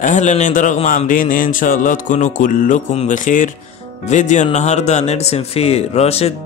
أهلا يا درغم عاملين إيه إن شاء الله تكونوا كلكم بخير. فيديو النهارده هنرسم فيه راشد.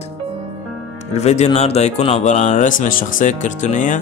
الفيديو النهارده هيكون عبارة عن رسم الشخصية الكرتونية.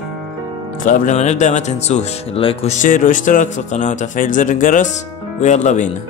فقبل ما نبدأ ما تنسوش ال like وال share واشتراك في القناة وتفعيل زر الجرس ويلا بينا.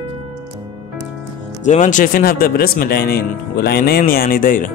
زي ما أنتم شايفين هبدأ برسم العينين والعينين يعني دايرة.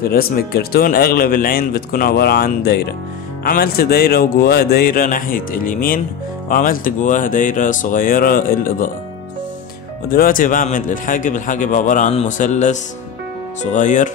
في رسم الكرتون أغلب العين بتكون عبارة عن دايرة. عملت دايرة وجواها دايرة ناحية اليمين وعملت جواها دايرة صغيرة الإضاءة. ودلوقتي بعمل الحاجب الحاجب عبارة عن مثلث صغير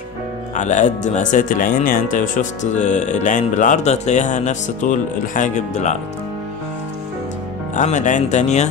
على قد مقاسات العين. يعني انت لو شفت العين بالعرض هتلاقيها نفس طول الحاجب بالعرض. أعمل عين تانية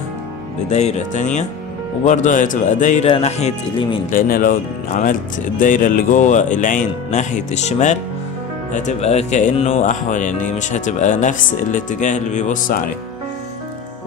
بدايرة تانية وبرضه هتبقى دايرة ناحية اليمين. لأن لو عملت الدايرة اللي جوه العين ناحية الشمال هتبقى كأنه أحول يعني مش هتبقى نفس الاتجاه اللي بيبص عليه.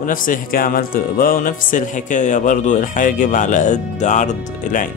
ونفس الحكاية عملت الإضاءة ونفس الحكاية برضو الحاجب على قد عرض العين.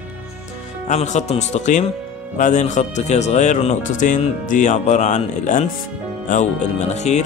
أعمل خط مستقيم بعدين خط كده صغير ونقطتين دي عبارة عن الأنف أو المناخير.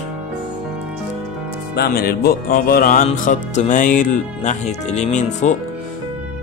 بعمل البق عبارة عن خط مايل ناحية اليمين فوق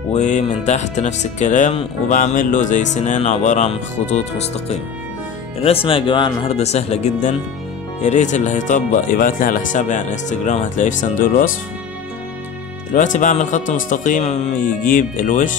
ومن تحت نفس الكلام وبعمل له زي سنان عبارة عن خطوط مستقيمة. الرسمة يا جماعة النهاردة سهلة جدا. يا ريت اللي هيطبق يبعت لي على حسابي على انستجرام هتلاقيه في صندوق الوصف. دلوقتي بعمل خط مستقيم يجيب الوش.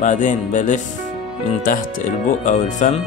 بعدين بلف من تحت البق أو الفم.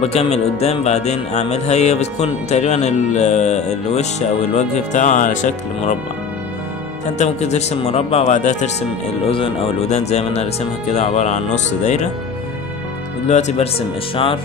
بكمل قدام بعدين أعملها. هي بتكون تقريبا الوش أو الوجه بتاعه على شكل مربع. فأنت ممكن ترسم مربع وبعدها ترسم الأذن أو الودان زي ما أنا رسمها كده عبارة عن نص دايرة. ودلوقتي برسم الشعر.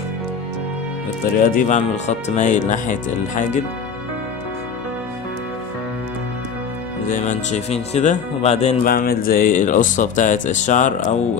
بالطريقة دي بعمل خط مايل ناحية الحاجب. زي ما أنتم شايفين كده. وبعدين بعمل زي القصة بتاعة الشعر أو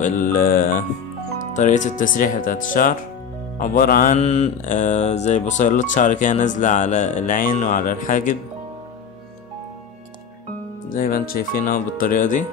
طريقة التسريح بتاعة الشعر. عبارة عن زي بصيلات شعر كده نازلة على العين وعلى الحاجب. زي ما أنتم شايفين أهو بالطريقة دي.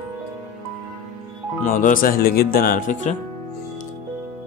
الموضوع سهل جدا على فكرة.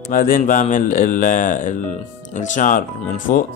بعدين بعمل ال ال الشعر من فوق.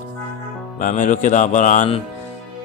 بعمله كده عبارة عن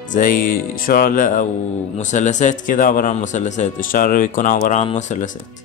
زي شعلة أو مثلثات كده عبارة عن مثلثات. الشعر بيكون عبارة عن مثلثات.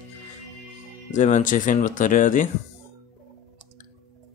زي ما أنتم شايفين بالطريقة دي.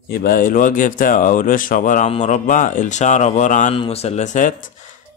يبقى الوجه بتاعه أو الوش عبارة عن مربع. الشعر عبارة عن مثلثات.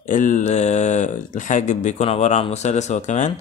الحاجب بيكون عبارة عن مثلث هو كمان.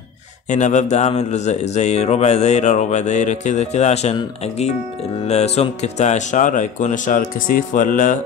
هنا ببدأ أعمل زي, زي ربع دايرة ربع دايرة كده كده عشان أجيب السمك بتاع الشعر. هيكون الشعر كثيف ولا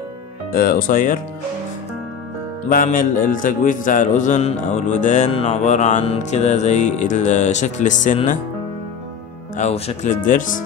قصير. بعمل التجويف بتاع الأذن أو الودان عبارة عن كده زي شكل السنة أو شكل الضرس.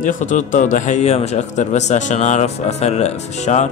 دي خطوط توضيحية مش أكتر بس عشان أعرف أفرق في الشعر.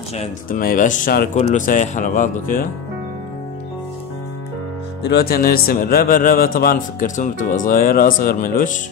عشان ما يبقاش الشعر كله سايح على بعضه كده. دلوقتي هنرسم الرقبة الرقبة طبعا في الكرتون بتبقى صغيرة أصغر من الوش.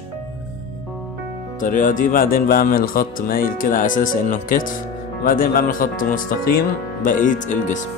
الطريقة دي بعدين بعمل خط مايل كده على أساس إنه كتف. وبعدين بعمل خط مستقيم بقية الجسم.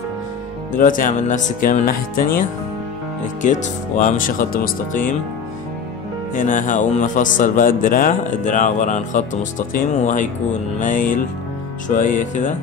دلوقتي هعمل نفس الكلام الناحية التانية الكتف وهمشي خط مستقيم. هنا هقوم أفصل بقى الدراع. الدراع عبارة عن خط مستقيم وهيكون مايل شوية كده.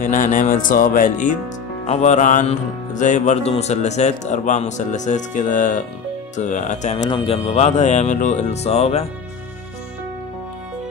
هنا هنعمل صوابع الإيد. عبارة عن زي برضو مثلثات أربع مثلثات كده هتعملهم جنب بعض هيعملوا الصوابع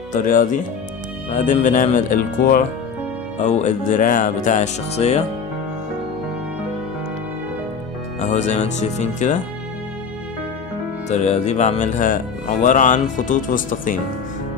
الطريقة دي. بعدين بنعمل الكوع أو الدراع بتاع الشخصية. أهو زي ما أنتم شايفين كده. الطريقة دي بعملها عبارة عن خطوط مستقيمة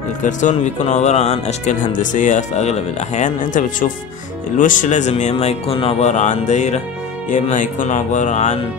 الكرتون بيكون عبارة عن أشكال هندسية في أغلب الأحيان. أنت بتشوف الوش لازم يا إما يكون عبارة عن دايرة يا إما هيكون عبارة عن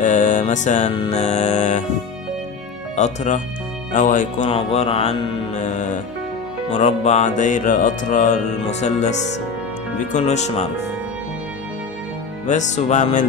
آه مثلا آه قطرة أو هيكون عبارة عن آه مربع دايرة قطرة المثلث بيكون وش معروف. بس وبعمل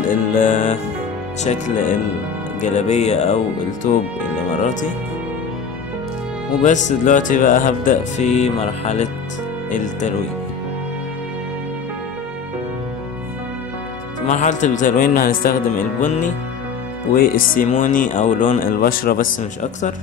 شكل الجلابية أو التوب الإماراتي وبس دلوقتي بقى هبدأ في مرحلة التلوين مرحلة التلوين هنستخدم البني والسيموني أو لون البشرة بس مش أكتر.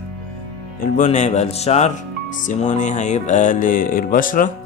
البني هيبقى للشعر السيموني هيبقى للبشرة.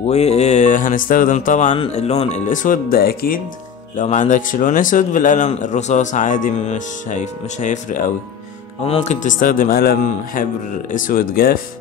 وهنستخدم طبعا اللون الأسود ده أكيد. لو ما عندكش لون أسود بالقلم الرصاص عادي مش هيف مش هيفرق قوي أو ممكن تستخدم قلم حبر أسود جاف.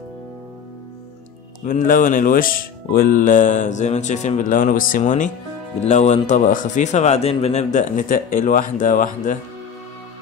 بنلون الوش وال زي ما أنتم شايفين بنلونه بالسيموني. بنلون طبقة خفيفة بعدين بنبدأ نتقل واحدة واحدة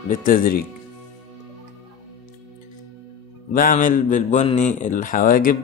بالتدريج. بعمل بالبني الحواجب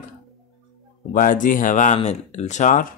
وبعديها بعمل الشعر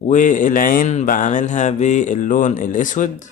والعين بعملها باللون الأسود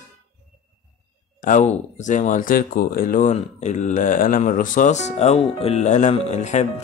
أو زي ما قلتلكوا اللون القلم الرصاص أو القلم الحبر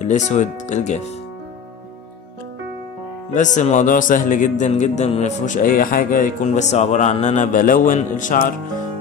الأسود الجاف. بس الموضوع سهل جدا جدا مفيهوش أي حاجة يكون بس عبارة عن إن أنا بلون الشعر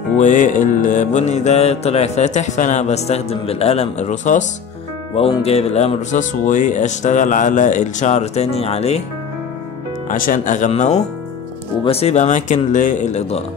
والبني ده طلع فاتح فأنا بستخدم بالقلم الرصاص وأقوم جايب القلم الرصاص وأشتغل على الشعر تاني عليه عشان أغمقه وبسيب أماكن للإضاءة.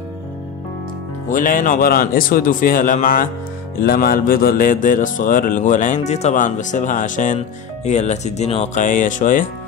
والعين عبارة عن أسود وفيها لمعة اللمعة البيضة اللي هي الدايرة الصغيرة اللي جوه العين دي طبعا بسيبها عشان هي اللي هتديني واقعية شوية.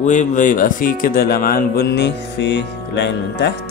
وبيبقى فيه كده لمعان بني في العين من تحت.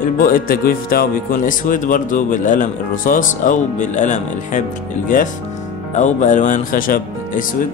البق التجويف بتاعه بيكون أسود برضو بالقلم الرصاص أو بالقلم الحبر الجاف أو بألوان خشب أسود.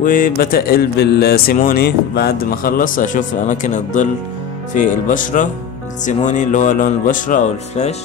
وبتقل بالسيموني بعد ما أخلص أشوف أماكن الظل في البشرة. السيموني اللي هو لون البشرة أو ال flesh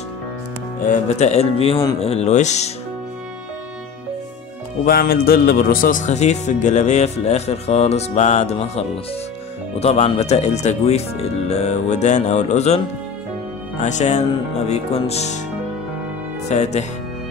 أه بتقل بيهم الوش. وبعمل ظل بالرصاص خفيف في الجلابية في الآخر خالص بعد ما أخلص. وطبعا بتقل تجويف الودان أو الأذن عشان ما بيكونش فاتح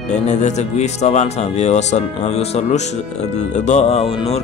لأن ده تجويف طبعا فما بيوصل ما بيوصلوش الإضاءة أو النور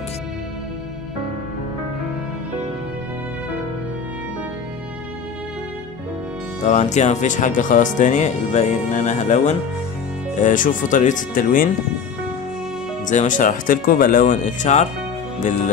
طبعا كده مفيش حاجة خلاص تاني الباقي إن أنا هلون. شوفوا طريقة التلوين. زي ما شرحت لكم بلون الشعر بال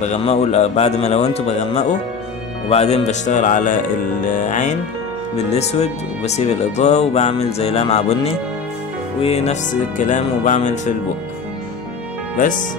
بغمقه بعد ما لونته بغمقه وبعدين بشتغل على العين بالأسود وبسيب الإضاءة وبعمل زي لمعة بني ونفس الكلام وبعمل في البق. بس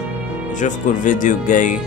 أشوفكم الفيديو الجاي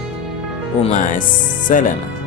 ومع السلامة.